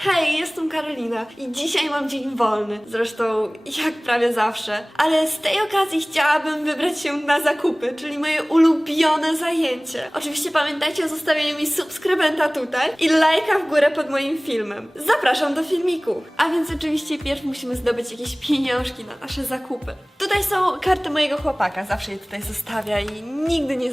Hej, jestem Karolina i dzisiaj mam dzień wolny. Zresztą jak prawie zawsze. Ale z tej okazji chciałabym wybrać się na zakupy, czyli moje ulubione zajęcie. Oczywiście pamiętajcie o zostawieniu mi subskrybenta tutaj i lajka w górę pod moim filmem. Zapraszam do filmiku. A więc oczywiście pierw musimy zdobyć jakieś pieniążki na nasze zakupy. Tutaj są karty mojego chłopaka, zawsze je tutaj zostawia i nigdy nie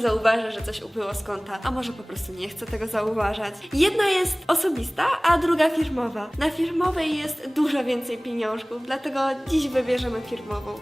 zauważa, że coś upłyło z konta, a może po prostu nie chce tego zauważać. Jedna jest osobista, a druga firmowa. Na firmowej jest dużo więcej pieniążków, dlatego dziś wybierzemy firmową.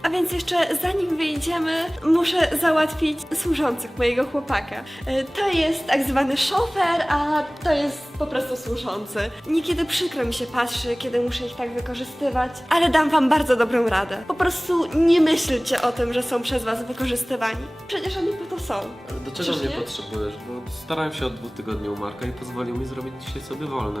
A więc jeszcze zanim wyjdziemy, muszę załatwić służących mojego chłopaka. E, To jest tak zwany szofer, a to jest po prostu służący. Niekiedy przykro mi się patrzy, kiedy muszę ich tak wykorzystywać, ale dam wam bardzo dobrą radę. Po prostu nie myślcie o tym, że są przez was wykorzystywani. Przecież oni po to są. Ale do czego Czyż mnie nie? potrzebujesz? Bo starałem się od dwóch tygodni u Marka i pozwolił mi zrobić dzisiaj sobie wolne.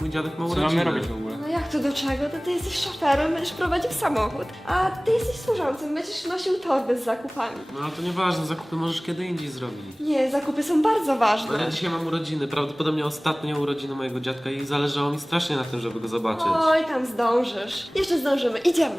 Mój dziadek ma Co urodziny. mamy robić w ogóle? No jak to do czego? To ty jesteś szoferem, będziesz prowadził samochód, a ty jesteś służącym, będziesz nosił torby z zakupami. No ale to nieważne, zakupy możesz kiedy indziej zrobić. Nie, zakupy są bardzo No ważne. ja dzisiaj mam urodziny, prawdopodobnie ostatnie urodziny mojego dziadka i zależało mi strasznie na tym, żeby go zobaczyć. Oj, tam zdążysz. Jeszcze zdążymy, idziemy.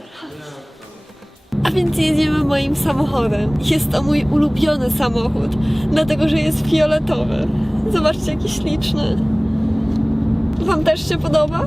A więc jedziemy moim samochodem. Jest to mój ulubiony samochód, dlatego że jest fioletowy. Zobaczcie, jaki śliczny. Wam też się podoba?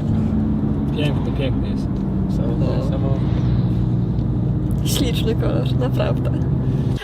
Piękny, piękny jest. Samochód, No. Śliczny kolor, naprawdę.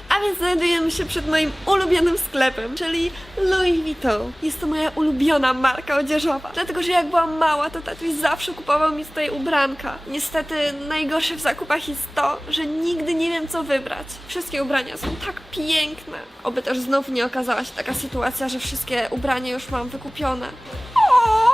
A więc znajdujemy się przed moim ulubionym sklepem, czyli Louis Vuitton. Jest to moja ulubiona marka odzieżowa. Dlatego, że jak byłam mała, to tatuś zawsze kupował mi tutaj ubranka. Niestety najgorsze w zakupach jest to, że nigdy nie wiem co wybrać. Wszystkie ubrania są tak piękne. Oby też znów nie okazała się taka sytuacja, że wszystkie ubrania już mam wykupione. O!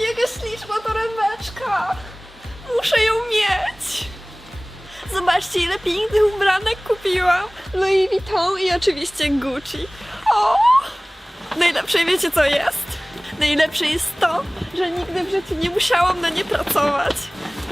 Jaka śliczna torebeczka! Zobaczcie, ile pięknych ubranek kupiłam. Louis Vuitton i oczywiście Gucci. O! Najlepsze wiecie co jest? Najlepsze jest to, że nigdy w życiu nie musiałam na nie pracować.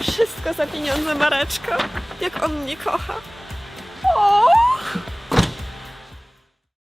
Wszystko za pieniądze Mareczka. Jak on mnie kocha. O!